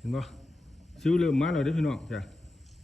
เห็นบ่ซิวเริ่มมาแล้วเด้อพี่น้องจ้ะ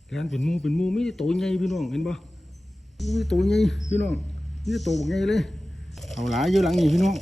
แลนเป็นมูเป็นมูมีโตใหญ่พี่น้องเห็นบ่มีโตใหญ่พี่น้องมีแต่โตบักใหญ่เลยเอาหลายอยู่หลังนี่พี่น้อง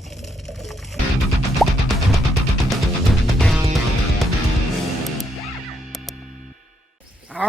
เอา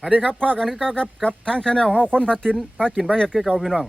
สวัสดีครับพ่อกันคือเก่ากับกับทางชาแนลเฮาคนพัดทินพากินพาเฮ็ดคือเก่าพี่น้อง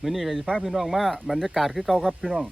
มื้อนี้ก็สิพาพี่น้องมาบรรยากาศคือเก่าครับพี่น้อง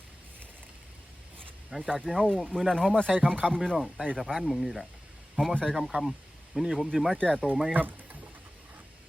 ลังจากที่เฮามือนั้นเฮามาใส่คำคำพี่น้องใต้สะพานมึงนี่แหละเฮามาใส่คำคำๆมื้อนี้ผมสิมาแก้โตไหมครับ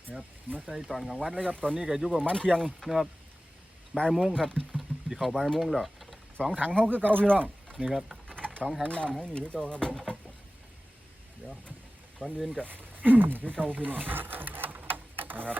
นะครับมาใส่ตอนกลางวันเลยครับ ตอนนี้ก็อยู่ประมาณเที่ยงนะครับบ่ายโมงครับสิเข้าบ่ายโมงแล้วสองถังเฮาคือเก่าพี่น้องนี่ครับสองถังน้ำเฮานี่คือเก่าครับผมเดี๋ยวตอนเย็นก็คือเก่าพี่น้องนะครับ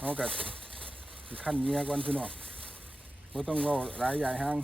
เฮาก็สิขั้นเมียก่อนพี่น้องบ่ต้องเว้าหลายใหญ่ห้าง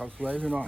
เขาสวยพี่น้อง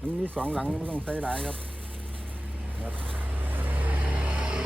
มันมีสองหลังไม่ต้องใส่หลายครับครับ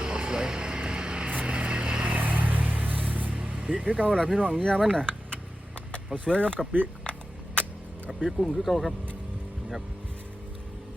เขาสวยปีคือเก่าแหละพี่น้องเงี้ยมันน่ะเขาสวยครับกับปีกับปีกุ้งคือเก่าครับครับ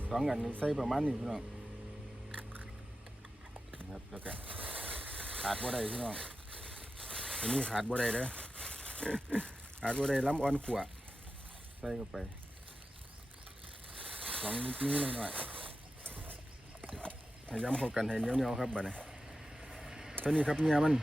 สองอันนี้ใส่ประมาณนี้พี่น้องครับแล้วก็ขาดบ่ได้พี่น้องอันนี้ขาดบ่ได้เด้อ อาจว่าได้ล้ำอ่อนขวใส่เข้าไปสองนิดนี้หน่อยๆให้ย้ำเข้ากันให้เนียวเหนียๆครับบัดนี้เท่านี้ครับเนี่ยมัน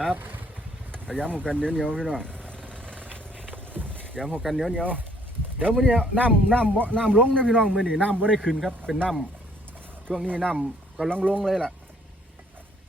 ครับให้ย้ำเข้ากันเนียวเหนียๆพี่น้องย้ำเข้ากันเนียวเหนียๆเดี๋ยวมื้อนี้น้ำน้ำน้ำลงนะพี่น้องมื้อนี้น้ำบ่ได้ขึ้นครับ เป็นน้ำช่วงนี้น้ำกำลังลงเลยล่ะ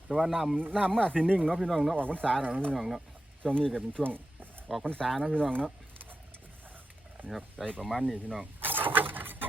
แต่ว่าน้ำน้ำมาสินิ่งเนาะพี่น้องเนาะออกพรรษาเนาะพี่น้องเนาะช่วงนี้ก็เป็นช่วงออกพรรษาเนาะพี่น้องเนาะนี่ครับใส่ประมาณนี้พี่น้อง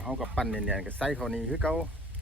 เอากับปั้นเนียนๆกับใส่เขาวนี้คือเก่า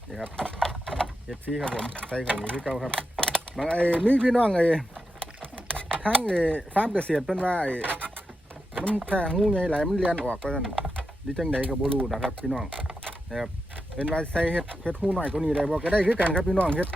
นี่ครับเจ็ดซีครับผมใส่เขาวนี้คือเก่าครับ บางไอ้มีพี่น้องไอ้ทั้งไอ้ฟาร์มเกษตรเพิ่นว่าไอ้มันแค่หูใหญ่ไหลายมันเลียนออกก็นั่นดิจังใดก็บ่รู้นะครับ พี่น้องนะครับเป็นว่าใส่เฮ็ดเฮ็ดหูหน่อยกว่านี้ได้บ่ก็ได้คือกันครับพี่น้องเฮ็ด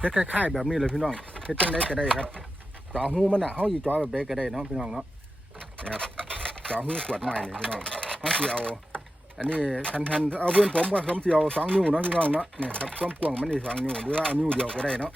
เฮ็ดคล้ายๆแบบนี้เลยพี่น้องเฮ็ดจังไดก็ได้ครับจ่อหูมันอะเฮาสิจ่อแบบใดก็ได้เนาะพี่น้องเนาะนะครับจ่อหูขวดใหม่นี่พี่น้องเฮาสิเอาอันนี้ทันทันๆเอาเพื่อนผมก็ผมสิเอาสองนิ้วเนาะพี่น้องเนาะนี่ครับความกว้างมันนี่สองนิ้วหรือว่าเอานิ้วเดียวก็ได้เนาะ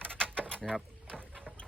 นะครับ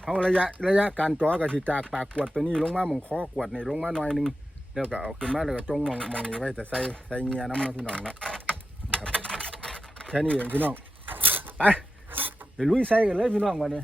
เฮาระยะระยะการจ่อก็สิจากปากขวดตัวนี้ลงมาหมองคอขวดนี่ลงมาหน่อยหนึงแล้วก็เอาขึ้นมาแล้วก็จงหมองหมองนี้ไว้แต่ใส่ใส่เงียน้ำเนาะพี่น้องเนาะครับแค่นี้เองพี่น้องไป ไปลุยใส่กันเลยพี่น้องวันนี้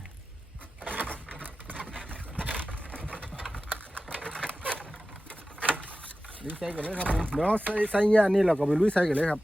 ลุยใส่กันเลยครับผมเดี๋ยวใส่ใส่เงี้ยนี่เราก็ไปลุยใส่กันเลยครับ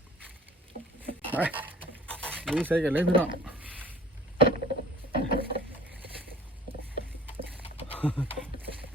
ไปลุยใส่กันเลยพี่น้อง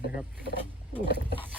นะครับอู้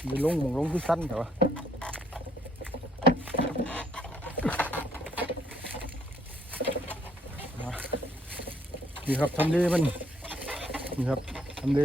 มีลงหมองลงที่สั้นเหรอ นี่ครับทำเลมันนี่ครับทำเล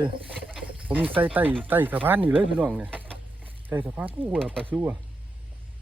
ผมใส่ใต้ใต้สะพานนี่เลยพี่น้องเนี่ยใต้สะพานโอ้โหปลาซิวอะ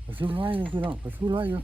ปลาซิวร้อยอยู่พี่น้องปลาซิวร้อยอยู่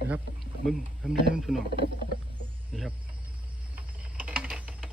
นะครับมึงทำเลมันพี่น้องนี่ครับ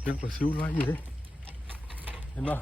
เยองปลาซิวร้อยอยู่เลยเห็นปะ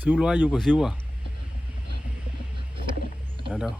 ซิวร้อยอยู่ปลาซิวอะเดี๋ยวเดี๋ยว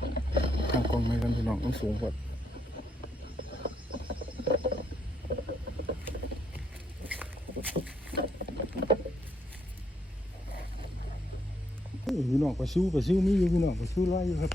ตั้งกองไม่กันพี่น้องมันสูงกว่า เอ้ยพี่น้องป ลาซิวปลาซิวมีอยู่พี่น้องปลาซิวลอยอยู่ครับ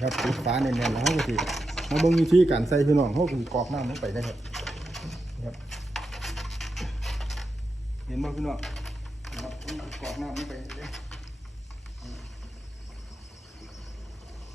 ครับปิดฝาแน่นๆแล้วก็สิมาเบิ่งวิธีการใส่พี่น้องเขาก็สิกรอกน้ำลงไปได้ครับครับเห็นบ่พี่น้องกรอกน้ำลงไปเลย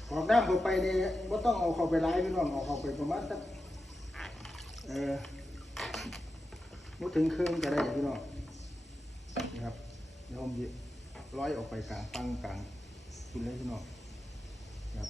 กรอกน้ำเข้าไปเนี่บ่ต้องเอาเข้าไปหลายพี่น้องเอาเข้าไปประมาณสักเออบ่ถึงครึ่งก็ได้พี่น้อง เดี๋ยวผมจะร้อยออกไปกลางตั้งกลางคุณเลยพี่น้องครับ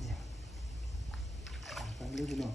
เนี่ยตั้งเลยพี่น้อง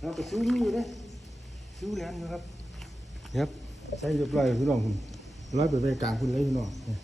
แล้วก็ซื้อนี่เลยซื้อแลนด์นะครับครับใส่เรียบร้อยแล้วพี่น้องคุณร้อยไปไปกลางคุณเลยพี่น้องเนี่ย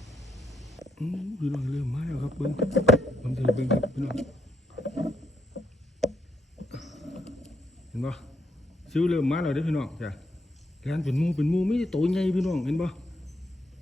อืมพี่น้องเริ่มมาแล้วครับเบิ้งผมจะเบิ้งครับพี่น้อง ห็นบ่ซิวเริ่มมาแล้วเด้อพี่น้องจ้ะแลนเป็นมูเป็นมูมีแต่ตัวใหญ่พี่น้องเห็นบ่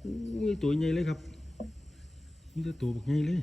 อู้มีตัวใหญ่เลยครับมีแต่ตัวบักใหญ่เลย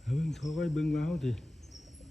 เอาเบิ่งเขาไว้เบิ่งว่าเฮาติ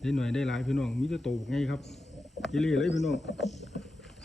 ได้หน่อยได้หลายพี่น้องมีแต่ตัวบักใหญ่ครับอีหลีเลยพี่น้อง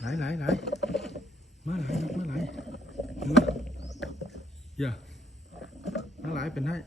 หลายหลายหลายมาหลายครับมาหลายเห็นบ่อย่ามาหลายเป็นให้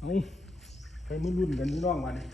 เอาไปมือรุ่นกันพี่น้องมาเนี่ย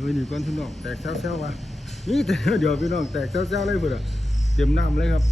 เอาไปนี่ก่อนพี่น้องแตกเช้าๆวะนี่แต่เดี๋ยวพี่น้องแตกเช้าๆเลยเพื่อนอะเตรียมน้ำเลยครับ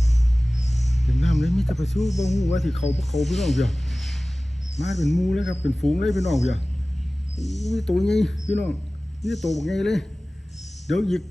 เตรียมน้ำเลยมีแต่ไปสู้บ่ฮู้ว่าที่เขาเขาพี่น้องเพียมาเป็นมูเลยครับเป็นฝูงเลยพี่น้องเพียอู้ยตัวใหญ่พี่น้องนี่ตัวบักใหญ่เลยเดี๋ยวอีก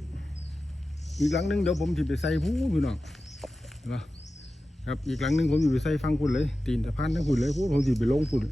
อีกหลังนึงเดี๋ยวผมสิไปใส่ผู้พี่น้องเห็นปะครับอีกหลังนึงผมสิไปใส่ฟังพุ่นเลย ตีนสะพานทั้งพุ่นเลยพูดผมสิไปลงพุ่น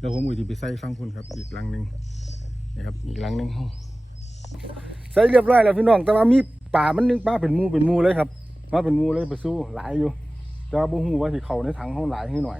แล้วผมก็สิไปใส่ฟังพุ่นครับ อีกหลังนึงนะครับอีกหลังนึงเฮา ใส่เรียบร้อยแล้วพี่น้อง แต่ว่ามีป่ามันนึงป่าเป็นมูเป็นมูเลยครับมาเป็นมูเลยไปสู้หลายอยู่ แต่ว่าบ่ฮู้ว่าสิเขาในถังเฮาหลายให้หน่อย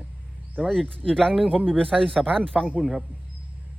แต่ว่าอีกอีกหลังหนึงผมมีไปใส่สะพานฟังพุ่นครับ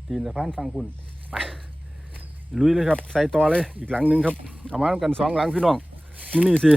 ตีนสะพานฟังพุ่นไปลุยเลยครับ ใส่ต่อเลยอีกหลังหนึงครับเอามาทำกันสองหลังพี่น้องนี่นี่สิ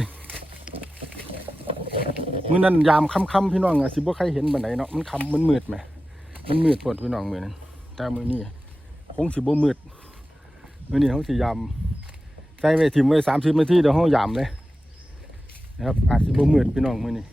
มื้อนั้นยามค่ำๆพี่น้องอะสิบ่ใครเห็นบันไดเนาะมันค่ำมันมืดแหมมันมืดปวดพี่น้องมือนั้นแต่มือนี้คงสิบ่มืด มื่อนี้เขาสิยำใส่ไว้ถิ่มไว้สามสิบนาทีเดี๋ยวเขายำเลยนะครับอาจสิบมืดพี่น้องมื่อนี้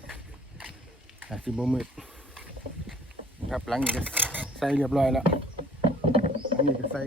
อาจสิบมืดนะครับหลังนี้ก็ใส่เรียบร้อยแล้วหลังนี้ก็ใส่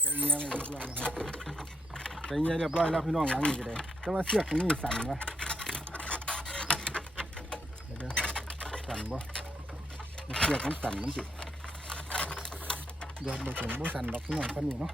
ใส่เงี้ยเรียบร้อยแล้วครับใส่เงี้ยเรียบร้อยแล้วพี่น้องหลังนี้ก็ได้แต่ว่าเชือกนนี้สั่นวะเดี๋ยวสั่นบ่เชือกมันสั่นมัน สิเดี๋ยวบ่ถึงบ่สั่นดอกพี่น้องกันนี่เนาะ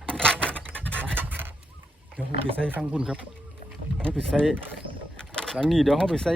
เดี๋ยวผมไปใส่ฟังพุ่นครับเขาไปใส่หลังนี้เดี๋ยวเขาไปใส่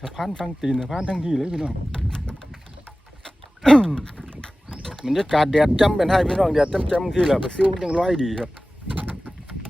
สะพานฟังตีนสะพานทั้งที่เลยพี่น้องบรรยากาศแดดจ้ำเป็นให้พี่น้องแดดจ้ำจ้ำที่แหละปลาซิวมันยังร้อยดีครับ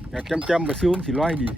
แดดจ้ำจ้ำปลาซิวมันสิร้อยดี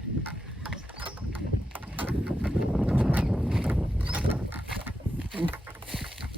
อื้อ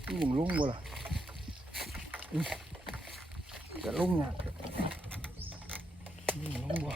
นี่หมุงลุ่งบ่ล่ะ ลุ่งยากนี่ลุ่งบ่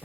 ไป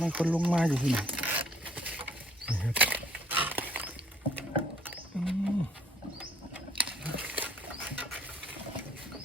มันคนลงมาอยู่ที่ไหนนี่ครับอืม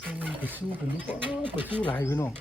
เออไปสู้กันลูกเออไปสู้หลายพี่น้อง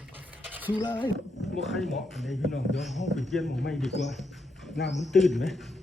สู้หลายบ่ใครเหมาะกันเลยพี่น้องเดี๋ยวห้องไปเยี่ยมหมอไม่ดีกว่าน้ำมันตื้นไหมตรง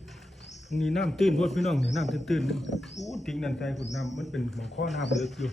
นี่น้ำตื้นโพดพี่น้องเนี่ยน้ำตื้นๆนึงอู้ติ้งนันใจขุดน้ำมันเป็นหมองข้อน้ำเลยอยู่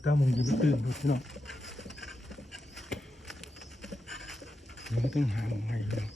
แต่มองอยิงตื้นโพดพี่น้องเดี๋ยวต้องหาหมองใหม่พี่น้อง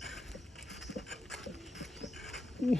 อู้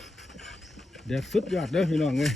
แดดสุดยอดเด้อพี่น้องเลย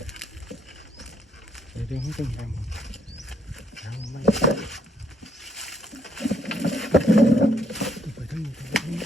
เดี๋ยวเดี๋ยวเขาต้องหาหมองหาหมองใหม่ต้องไปทางนี้ต้องไปทางนี้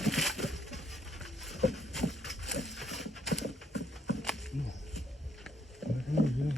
มาทั้งนี้เลย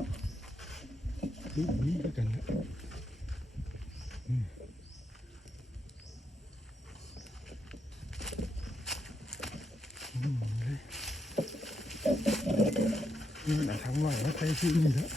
ลูกนี้ก็กันนะอืมอืมเลยนี่ หน่อยแล้วใส่ที่นี่แล้ว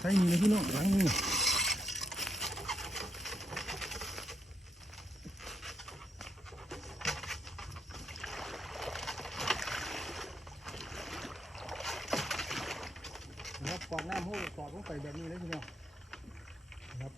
ใส่นี่เลยพี่น้องหลังนี่นะครับกรอกน้ำหูกรอกลงไปแบบนี้เลยพี่น้องครับ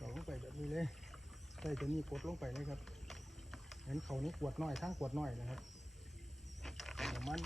กรอกลงไปแบบนี้เลยใส่ตัวนี้กดลงไปเลยครับเห็นเขานี่ขวดน้อยทั้งขวดน้อยนะครับเดี๋ยวมัน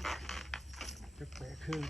จะแปะเครื่อง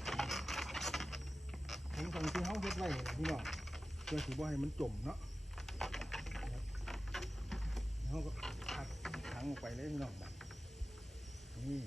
ทั้งฝั่งที่เขาเฮ็ดไว้นี่แหละพี่น้องเพื่อถือว่ให้มันจมเนาะเขาก็อัดถังออกไปเลยพี่น้องแบบนี่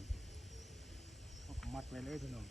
เขาก็มัดไว้เลยพี่น้อง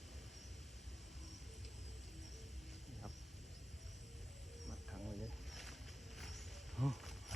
ครับ มัดถังไว้เลยเอาไป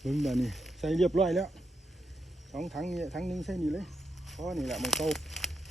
เบิ่งแบบนี้ใส่เรียบร้อยแล้วสองถังนี่ถังหนึงใส่นี่เลยเพราะนี่แหละมันเข้า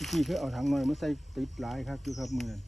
ที่ที่เคยเอาถังหน่อยมาใส่ติดหลายครับคือครับมือนั้น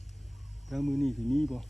แล้วมือนี่สิมีบ่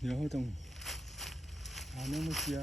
เดี๋ยวเขาต้องเอาเนื้อมาเคลีย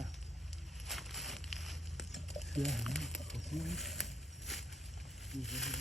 เคลียหายเอาเสียนี่ก็ได้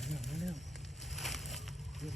มาแล้วมาแล้ว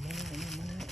มาแล้วมาแล้ว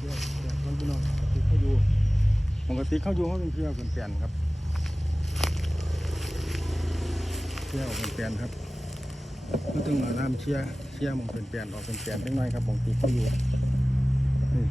เดี๋ยวเดี๋ยวมันพี่น้องปกติเข้าอยู่ปกติ เขาอยู่เขาเป็นเที่ยวเป็นแปลนครับเที่ยวเป็นแปลนครับมันต้องมาน้ำเชี่ยเชี่ยมองเป็นแปลนออกเป็นแปลนเล็กน้อยครับปกติดเขาอยู่นี่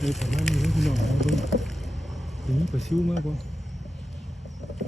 นี่ประมาณนี้เลยพี่น้องเอาเบิ่งทีนี้ไปซิ้วมากกว่า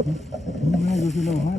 นี่มาอยู่พี่น้องมา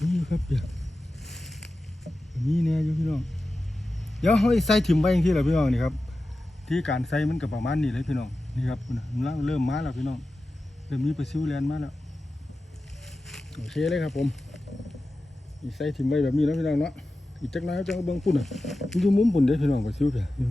นี่ครับเดี๋ยวนี่แน่อยู่พี่น้องเดี๋ยวเฮ้ยใส่ถิ่มไปอย่างที่เราพี่น้องนี่ครับ ที่การใส่มันก็ประมาณนี้เลยพี่น้อง นี่ครับคุณน่ะมันเริ่มมาแล้วพี่น้อง เริ่มมีปลาซิวแลนมาแล้ว โอเคเลยครับผมใส่ถิ่มไปแบบนี้แล้วพี่น้องเนาะ อีกจักน้อยจะเอาเบิ้งปุ่นอะมันอยู่มุมปุ่นเด้พี่น้องปลาซิวเพียอยู่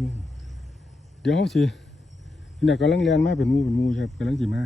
เดี๋ยวเขาสินี่น่ะกำลังแลนมาเป็นมูเป็นมูครับกำลังสิมา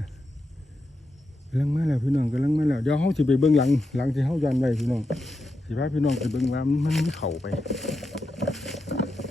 กำลังมาแล้วพี่น้องกำลังมาแล้วเดี๋ยวเขาสิไปเบิ้งหลังหลังที่เขายันไว้พี่น้องสิพาพี่น้องไปเบิ้งว่ามันมีเข่าไป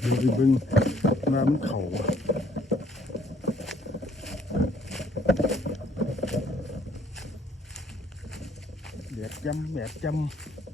เดี๋ยวไปเบิ่ง ว่ามันเขาแดดจำแดดจ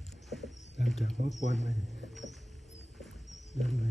ำหลังจากเมื่อปอนไปยังไง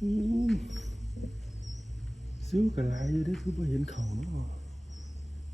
อู้ซื้อกระไรอยู่ได้คือไ่เห็นเขาเนาะ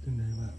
จังไดวะ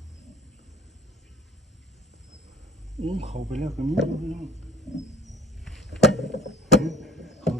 อู้เขาไปแล้วก็มีอยู่พี่น้อง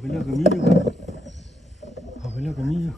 ไปเลือกกับมีอยู่ครับเขาไปเลือกกับมีอยู่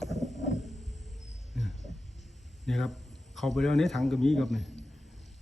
เนี่ยครับ เขาไปแล้วในถังกับมีครับเนี่ย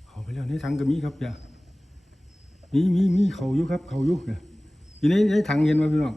เขาไปแล้วในถังกับมีครับอย่ามีมีมีเขาอยู่ครับ เขาอยู่เนี่ยอยู่ในในถังเห็นไหมพี่น้อง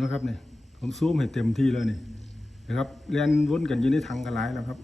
นะครับเนี่ยผมซูมให้เต็มที่แล้วนี่นะครับเรียนวนกันอยู่ในถังกันหลายแล้วครับ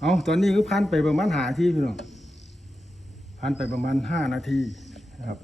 เอาตอนนี้ก็ผ่านไปประมาณหาที่พี่น้องผ่านไปประมาณห้านาทีครับ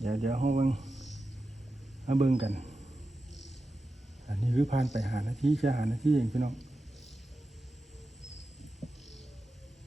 เดี๋ยวเดี๋ยวห้องเบิ่ง มาเบิ่งกัน อันนี้คือผ่านไปหานาทีแค่หานาทีเองพี่น้อง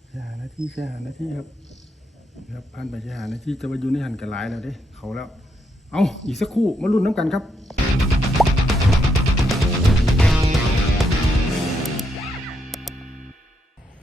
แค่หานาทีแค่หานาทีครับครับผ่านไปแค่หานาทีจะมาอยู่ในหันกันหลายแล้วเด้เขาแล้ว เอาอีกสักครู่มาลุ้นน้ำกันครับ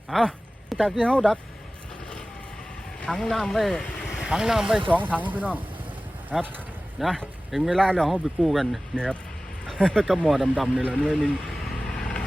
เอาจากที่เขาดักถังน้ำไว้ถังน้ำไว้สองถังพี่น้องครับ นะถึงเวลาแล้วเขาไปกู้กันนี่ครับกับหมอดำๆนี่แหละหน่วยนึง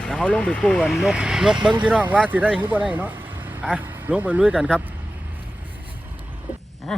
แล้วเขาลงไปกู้กันนกนกเบิ้งพี่น้องว่าสิได้หรือบ่ได้เนาะอะลงไปลุยกันครับอ๋อ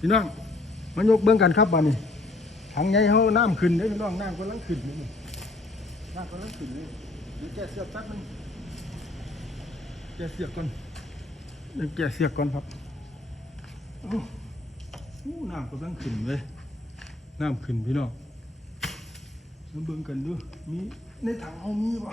พี่น้องมายกเบิ้งกันครับบ้านนี้ถังใหญ่เขาน้ำขึ้นเด้พี่น้องน้ำกำลังขึ้นนี่น้ำกำลังขึ้นนี่เดี๋ยวแกเสือกแป๊บนึงแกเสือกก่อนเดี๋ยวแกเสือกก่อนครับโอ้โหน้ำกำลังขึ้นเลย น้ำขึ้นพี่น้องมาเบิ่งกันดูมีในถังเขามีบ่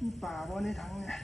มีป่าบ่ในถังเนี่ย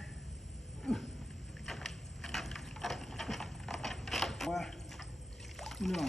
ว่าพี่น้อง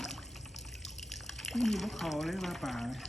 นี่มีพวกเขาเลยว่าป่าเนี่ย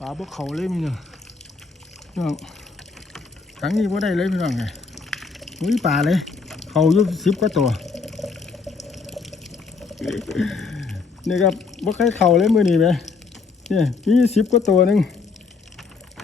ป่าพวกเขาเลยมีเนาะพี่น้องถังนี้บ่ได้เลยพี่น้องไงมีป่าเลย เขาอยู่สิบกว่าตัว นี่ครับบ่เคยเข่าเลยมือนี้ไหมเนี่ยมีสิบกว่าตัวหนึง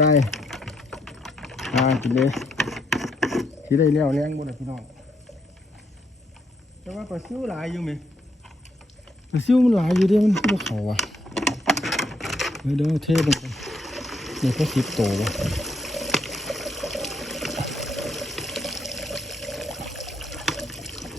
ตายมากินเลยสิได้เลี้ยวแรงบ่นะพี่น้องแต่ว่าปลาซิวหลายอยู่ไหมปลาซิวมันหลายอยู่เด้มันคือบ่เข่าว่ะเดี๋ยวเดี๋ยวเอาเทลงไปนี่ก็สิบตัววะ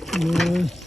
เอ้ย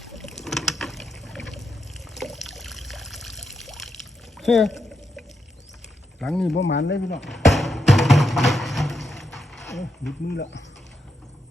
เฮ้ยหลังนี้บ่หมันเลยพี่น้องเอ้ยหลุดมือและ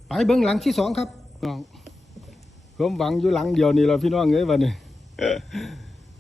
ไปเบิ้งหลังที่สองครับน้องผมหวังอยู่หลังเดียวนี่แหละพี่น้องเอ้ยวันนี้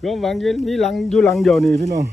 ผมหวังอยู่มีหลังอยู่หลังเดียวนี่พี่น้อง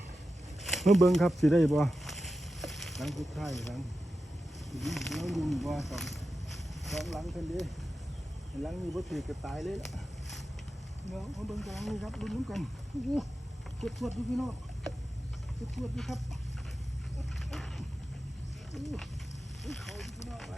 เมื่อเบิ้งครับสิได้บ่หลังสุดท้ายหลังแล้วลุงว่าสองสองหลังคนดีหลังนี้บ่ถือกับตายเลยล่ะเนาะเอาเบิ่งหลังนี้ครับลุ้นน้ำกัน โอ้โหสวดสวดดูพี่น้องสวดสวดดูครับเขาพี่น้องไร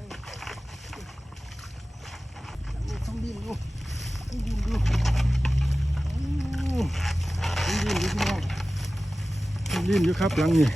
หลังนี้ต้องดิ้นดูต้องดิ้นดูต้องดิ้นดูพี่น้องต้องดิ้นอยู่ครับหลังนี้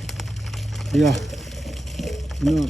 เดี๋ยวพี่น้อง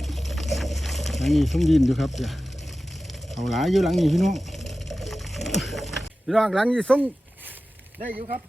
หลังนี้ต้องดิ้นอยู่ครับเดี๋ยวเอาหลายอยู่หลังนี้พี่น้องพี่น้องหลังนี้ส่งได้อยู่ครับ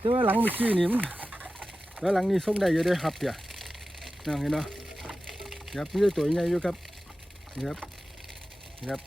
แต่ว่าหลังเมื่อกี้นี่มันแล้วหลังนี้ส่งได้อยู่เด้วยครับเดี๋ยวนั่งเห็นเนาะครับมีตัวใหญ่อยู่ครับนี่ครับนี่ครับ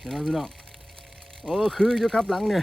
เห็นไหมพี่น้องโอ้คืออยู่ครับหลังเนี่ย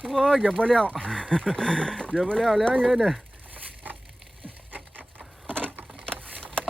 โอ้ยอย่าไปแล้วอย่าไปแล้วแล้วเยอะเนี่ย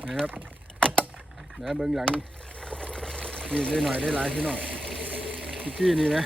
นะครับนะเบื้องหลังนี่ได้หน่อยได้หลายพี่น้องเมื่อกี้นี่นะ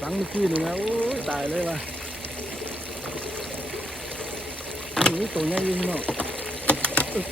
หลังเมื่อกี้นี่นะโอ้ยตายเลยว่ะ นี่ตัวใหญ่อยู่พี่น้องอึ๊บ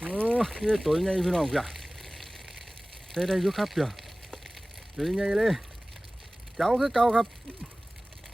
โอ้นี่ตัวใหญ่พี่น้องจ้ะได้ได้อยู่ครับจ้ะตัวใหญ่เลย เจ้าคือเก่าครับ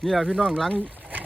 นี่แหละพี่น้องหลัง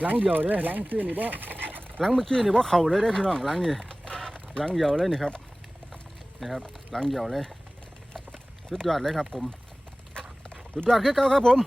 หลังเดียวเลยหลังกี้นี่บ่หลังเมื่อกี้นี่บ่เข่าเลยได้อพี่น้องหลังนี่หลังเหยาวเลยนี่ครับนี่ครับหลังเหยาวเลยสุดยอดเลยครับผมสุดยอดคือเก่าครับผม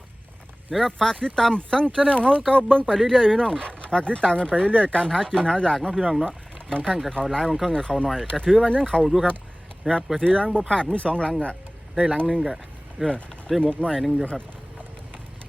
นี่ครับฝากติดตามสั่งชาแนลเขาเก่าเบิ้งไปเรื่อยๆพี่น้อง ฝากติดตามกันไปเรื่อยๆการหากินหาอยากเนาะพี่น้องเนาะบางครั้งกับเขาหลายบางครั้งกับเขาหน่อยก็ถือว่ายังเขาอยู่ครับนะครับก็ถือยังบ่พลาดมีสองหลังอะได้หลังหนึงก็เออได้หมกหน่อยหนึงอยู่ครับ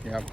นี่ครับ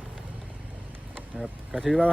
นะครับก็ถือว่า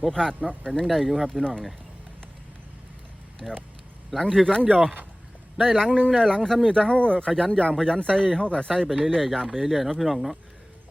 บ่พลาดเนาะก็ยังได้อยู่ครับพี่น้องเนี่ยนี่ครับหลังถือหลังเดียวได้หลังหนึงได้หลังซ้ำนี่แต่เขาขยันยามขยันใส่เขาก็ใส่ไปเรื่อยๆยามไปเรื่อยๆเนาะพี่น้องเนาะ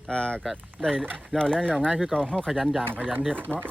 อ่าก็ได้แล้วแรงแล้วง่ายคือเก่าเขาขยันยามขยันเฮ็ดเนาะ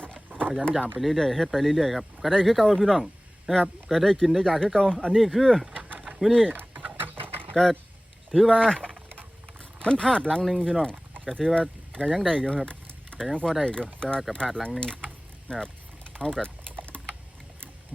ขยันยามไปเรื่อยๆเฮ็ดไปเรื่อยๆครับก็ได้คือเก่าพี่น้องนะครับ ก็ได้กินได้ยาคือเก่าอันนี้คือมื้อนี้ก็ถือว่ามันพลาดหลังหนึ่งพี่น้องก็ถือว่าก็ยังได้อยู่ครับก็ยังพอได้อยู่แต่ว่าก็พลาดหลังหนึ่งนะครับเขาก็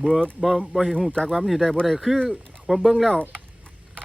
บ่บ่บ่เห็นหูจักว่ามันสิได้บ่ได้คือผมเบิ่งแล้ว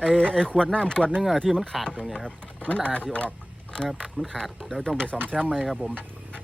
ไอไอขวดน้ำขวดหนึงอะที่มันขาดตรงนี้ครับ มันอาจสิออกนะครับมันขาดเดี๋ยวต้องไปซ่อมแซมใหม่ครับผม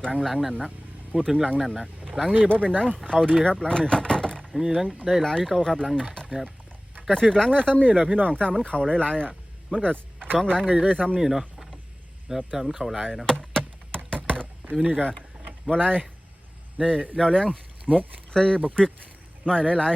หลังหลังนั่นนะพูดถึงหลังนั่นนะ หลังนี้บ่เป็นหยังเขาดีครับหลังนี้อันนี้หลังได้หลายที่เก่าครับหลังนี้นะครับกระถึกหลังละซ้ำนี่เหรอพี่น้องถ้ามันเข่าหลายๆอะมันก็สองหลังก็จะได้ซ้ำนี่เนาะนะครับถ้ามันเข่าหลายเนาะครับทีนี้ก็บ่หลายได้แล้วแรงมกใส่บักพริกน้อยหลาย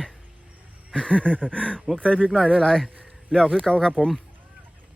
ๆมุกใส่พริกน้อยหลายๆแล้วคือเก่าครับผม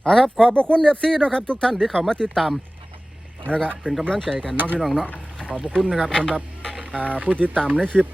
เอาครับขอบพระคุณเอฟซีนะครับทุกท่านที่เข้ามาติดตามแล้วก็เป็นกำลังใจกันเนาะพี่น้องเนาะขอบพระคุณนะครับสำหรับ ผู้ติดตามในคลิป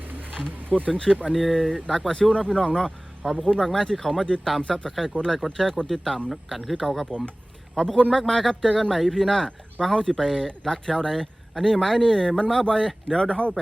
พูดถึงคลิปอันนี้ดักกว่าซิวเนาะพี่น้องเนาะขอบพระคุณมากมายที่เขามาติดตามซับสไครต์กดไลค์กดแชร์กดติดตามกันคือเก่าครับผม ขอบพระคุณมากมายครับเจอกันใหม่อีพีหน้าว่าเขาสิไปรักแถวใดอันนี้ไม้นี่มันมาบ่อยเดี๋ยวเขาไป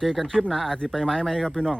เจอกันคลิปหนะอาจจะไปไม้ไหมครับพี่น้อง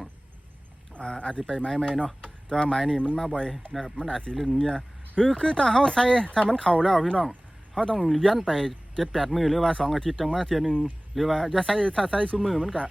อาจจะไปไม้ไหมเนาะแต่ว่าไม้นี่มันมาบ่อยนะครับมันอาจสีลึงเนี่ยคือคือถ้าเขาใส่ถ้ามันเข่าแล้วพี่น้องเขาต้องเลี้ยนไป เจ็ดแปดมือหรือว่าสองอาทิตย์จังมาเทียหนึ่งหรือว่าอย่าใส่ถ้าใส่ซุมือมันกะ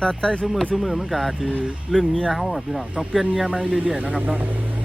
ถ้าใส่ซุมือซุมือมันกะที่ลึงเงียเขาอะพี่น้องต้องเปลี่ยนเงียมาเรื่อยๆนะครับเนาะ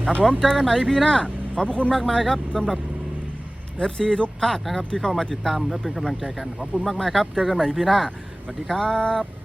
ครับผมเจอกันใหม่พี่หน้าขอบพระคุณมากมายครับสำหรับ FC ทุกภาคนะครับที่เข้ามาติดตามและเป็นกำลังใจกันขอบคุณมากมายครับ เจอกันใหม่พี่หน้าสวัสดีครับ